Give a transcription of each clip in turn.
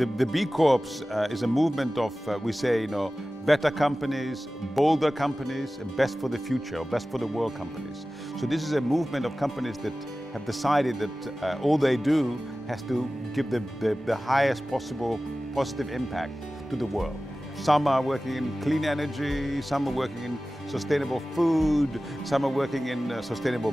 the, the B Corps uh, is a movement of, uh, we say, you know, better companies, bolder companies, and best for the future, or best for the world companies. So this is a movement of companies that have decided that uh, all they do has to give the, the, the highest possible positive impact to the world. Some are working in clean energy, some are working in sustainable food, some are working in uh, sustainable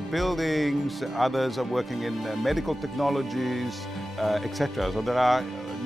buildings, others are working in uh, medical technologies, uh, etc. So there are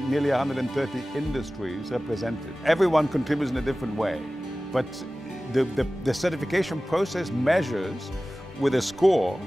nearly 130 industries represented. Everyone contributes in a different way, but the, the, the certification process measures with a score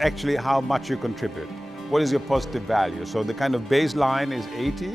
actually how much you contribute. What is your positive value? So the kind of baseline is 80,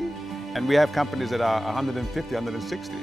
and we have companies that are 150, 160,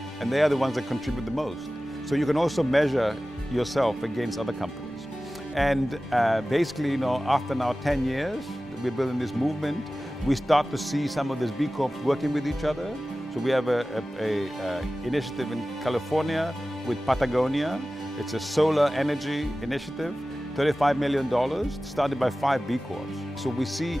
and they are the ones that contribute the most. So you can also measure yourself against other companies. And uh, basically, you know, after now 10 years, we're building this movement, we start to see some of these B Corps working with each other. So we have a, a, a, initiative in California with Patagonia. It's a solar energy initiative, $35 million, started by five B Corps. So we see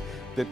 that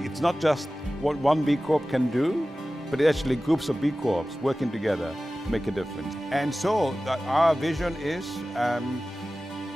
it's not just what one B Corp can do, but actually groups of B Corps working together make a difference. And so our vision is um,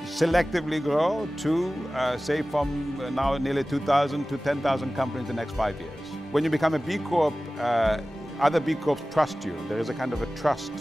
selectively grow to, uh, say, from now nearly 2,000 to 10,000 companies in the next five years. When you become a B Corp, uh, other B Corps trust you. There is a kind of a trust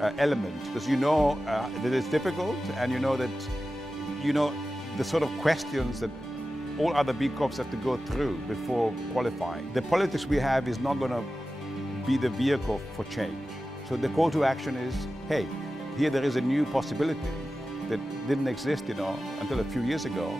uh, element because you know uh, that it's difficult and you know that, you know, the sort of questions that all other B Corps have to go through before qualifying. The politics we have is not going to be the vehicle for change. So the call to action is, hey, here there is a new possibility that didn't exist, you know, until a few years ago,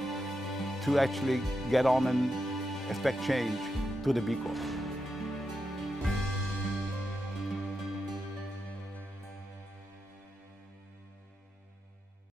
to actually get on and affect change to the B Corp.